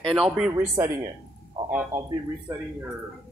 and I'll be resetting it. I'll, be resetting your.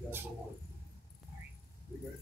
Yeah, don't worry. You good?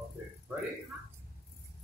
Okay, ready?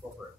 Go for it.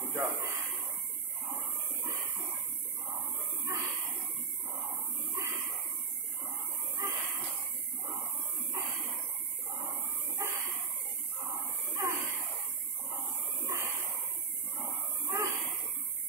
Good job.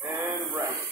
And rest.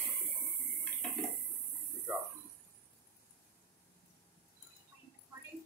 Good job. recording?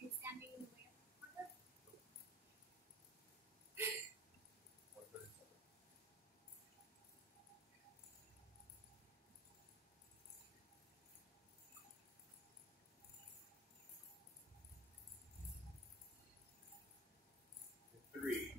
And standing in the way of the recorder? One thirty seven. Three,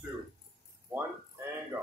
two, one, and go.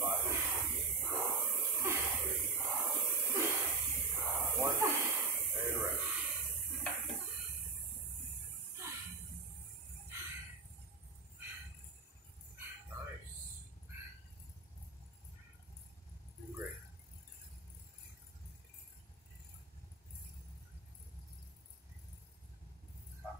Five, one, and rest. Nice. Doing great.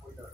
Halfway done.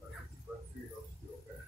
Now, deep breath through your nose too, okay?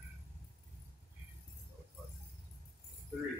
Three,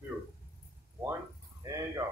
two, one, and go.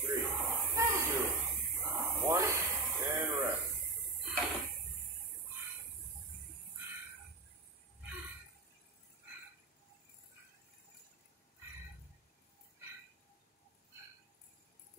Three, two, one, and rest.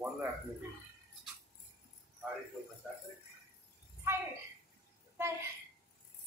One left, maybe. How do you feel, fantastic? Tired, but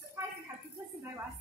surprising how consistent I was.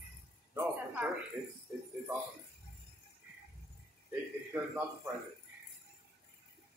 No, So for far. sure. It's it's it's awesome. It it does not surprise it.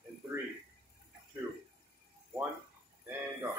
In three, two, one, and go.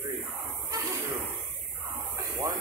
Three, two, one,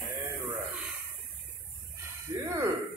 and rest. Dude.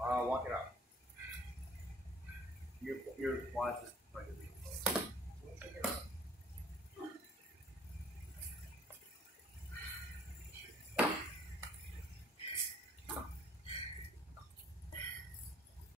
Uh, walk it out. Your, your quads just